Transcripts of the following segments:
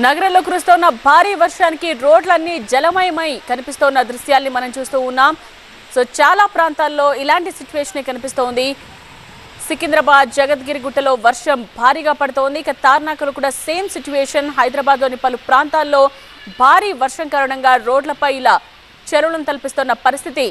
నగరంలో కురుస్తున్న భారీ వర్షానికి రోడ్లన్నీ జలమయమై కనిపిస్తోన్న దృశ్యాల్ని మనం చూస్తూ ఉన్నాం. సో చాలా ప్రాంతాల్లో ఇలాంటి సిచ్యువేషన్ కనిపిస్తోంది. సికింద్రాబాద్ జగద్గిరి గుట్టలో వర్షం భారీగా పడుతోంది. ఇక తార్నాకలో కూడా సేమ్ సిచ్యువేషన్. హైదరాబాద్లోని పలు ప్రాంతాల్లో భారీ వర్షం కారణంగా రోడ్లపై ఇలా చెరువులను తలపిస్తున్న పరిస్థితి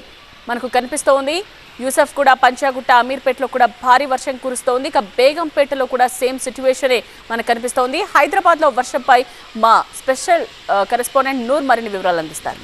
మనకు కనిపిస్తోంది. యూసఫ్ కూడా పంచాగుట్ట అమీర్పేటలో కూడా భారీ వర్షం కురుస్తోంది. ఇక బేగంపేటలో కూడా సేమ్ సిచ్యువేషనే మనకు కనిపిస్తోంది. హైదరాబాద్లో వర్షంపై మా స్పెషల్ కరెస్పాండెంట్ నూర్ మరిన్ని వివరాలు అందిస్తారు.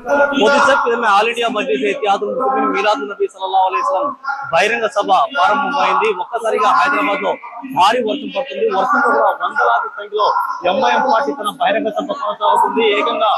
मोदी साहब में ऑल इंडिया మజ్లిస్ ఎత్తియాదుల్ ముస్లిమీన్ మీలాద్ నబీ సల్లల్లాహు అలైహి వసల్లం బహిరంగ సభ ప్రారంభమైంది ఒక్కసారిగా హైదరాబాద్ లో భారీ వర్షం పడుతుంది వర్షంలో కూడా వందలాది సంఖ్యలో ఎంఐఎం పార్టీ తన బహిరంగ సభ కొనసాగుతుంది ఏకంగా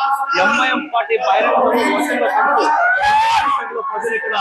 ఎంఐఎం పార్టీ బహిరంగ సభ వర్షంలో పడుతూ వందలాది సంఖ్యలో ప్రజలు ఇక్కడ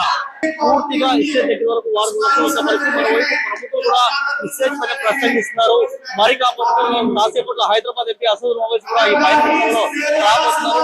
పూర్తిగా ఇచ్చే దగ్గర వరకు వారు వర్షం పరిస్థితి మరోవైపు ప్రభుత్వం కూడా విశేషంగా ప్రసంగిస్తున్నారు మరి కాకపోతే కాసేపట్లో హైదరాబాద్ ఎంపీ అసదు మొబైల్స్ కూడా ఈ బహిరంగ సభలో రాబోతున్నారు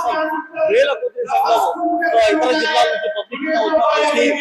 అవకాశం వేల కొద్ది సంఖ్యలో ఇతర జిల్లాల నుంచి పబ్లిక్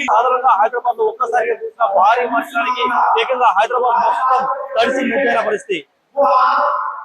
సాధారణంగా హైదరాబాద్ లో ఒక్కసారిగా చూసిన భారీ వర్షానికి ఏకంగా హైదరాబాద్ మొత్తం తడిసి ముట్టైన పరిస్థితి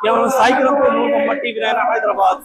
కేవలం సాయికిరంపై నూట మట్టి వినాయన హైదరాబాద్